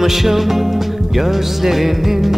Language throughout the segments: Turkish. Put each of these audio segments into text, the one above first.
Sığınmışım gözlerinin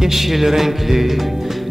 yeşil renkli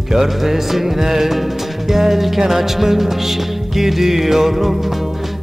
körfezine Yelken açmış gidiyorum.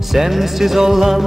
Sensiz olan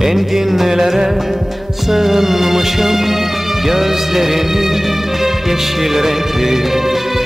enginlere Sığınmışım. Gözlerinin yeşil renkli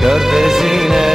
körfezine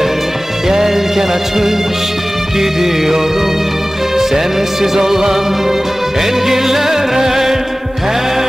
Yelken açmış gidiyorum. Sensiz olan enginlere her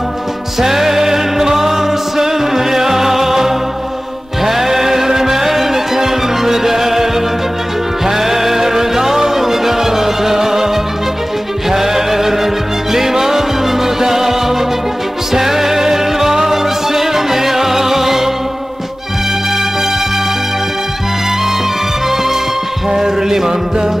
Her limanda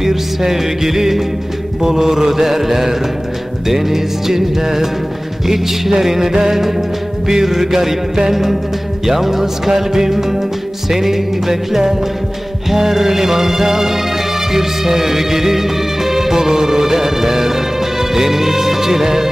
bir sevgili bulur derler. Denizciler içlerinde bir garip ben. Yalnız kalbim seni bekler. Her limanda bir sevgili bulur derler. Denizciler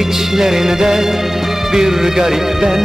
içlerinde bir garip ben.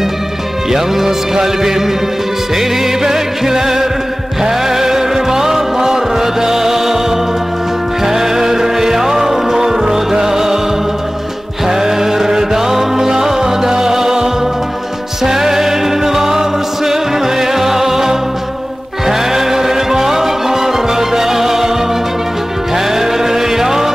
Yalnız kalbim